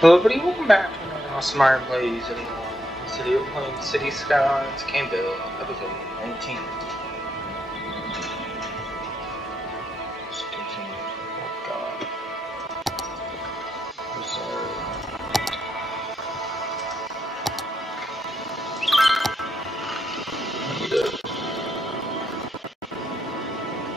Hello everybody, welcome back to another awesome Iron Blaze anymore. Today we're playing City Skylines Cannville, episode uh, 19.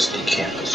University campus.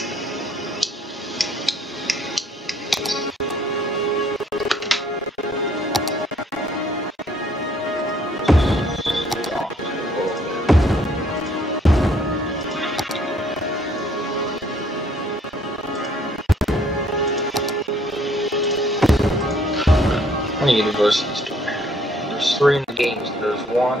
How many universities do I have? There's three in the games. There's one.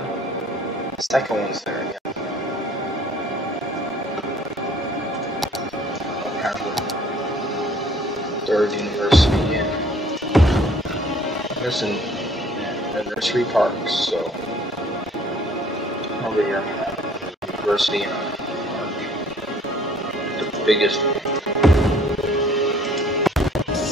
The second one's There's an, and Nursery parks, so over here university in a park. The biggest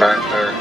back there.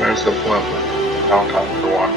Where's the appointment? Downtown for one.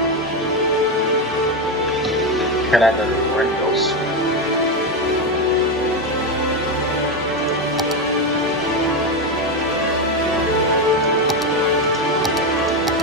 The windows.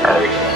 Are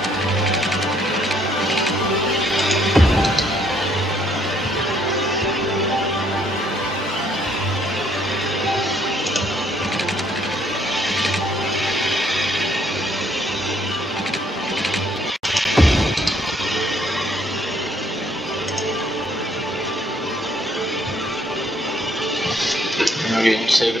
107.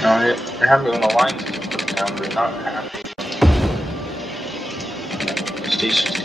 No, they're happy when the line? Um, put down, not happy. Steady.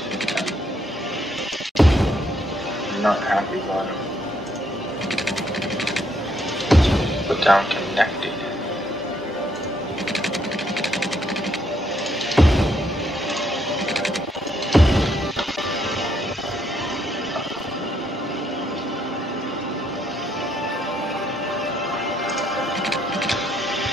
I'm not happy about it. Down connected.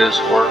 This works.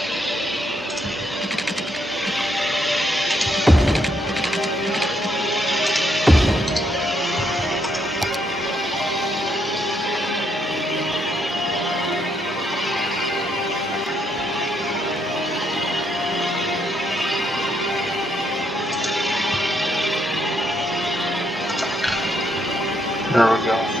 ago.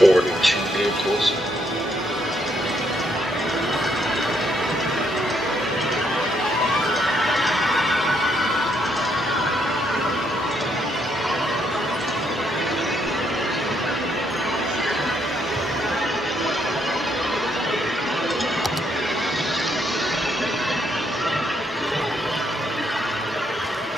42 vehicles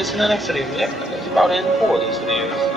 listening next video. That's about it for this video.